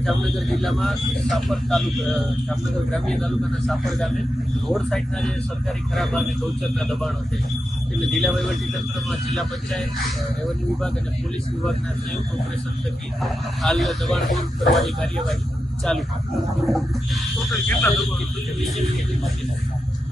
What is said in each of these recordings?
જામનગર જિલ્લામાં સાપર તાલુકા જામનગર ગ્રામ્ય તાલુકાના સાપર ગામે રોડ સાઇડના જે સરકારી ખરાબ અને ગૌચરના દબાણો છે એટલે જિલ્લા વહીવટીતંત્રમાં જિલ્લા પંચાયત રેવન્યુ વિભાગ અને પોલીસ વિભાગના સંયુક્ત ઓપરેશન થકી હાલ દબાણ દૂર કરવાની કાર્યવાહી ચાલુ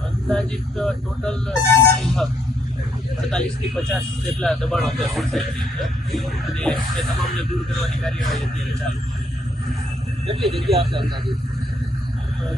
અંદાજિત ટોટલ અડતાલીસથી પચાસ જેટલા દબાણો છે. અને એ તમામને દૂર કરવાની કાર્યવાહી અત્યારે ચાલુ કેટલી જગ્યા હશે અંદાજે?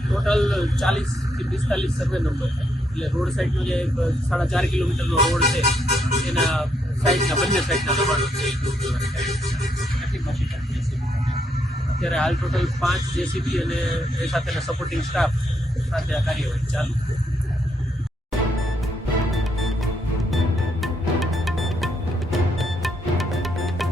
ટોટલ ચાલીસથી પિસ્તાલીસ સર્વે નંબર છે. એટલે રોડ સાઈડનો જે સાડા ચાર કિલોમીટરનો રોડ છે, એના સાઈડના, બંને સાઈડના દબાણો છે. અત્યારે હાલ ટોટલ પાંચ જેસીબી અને એ સાથેના સપોર્ટિંગ સ્ટાફ સાથે આ કાર્યવાહી ચાલુ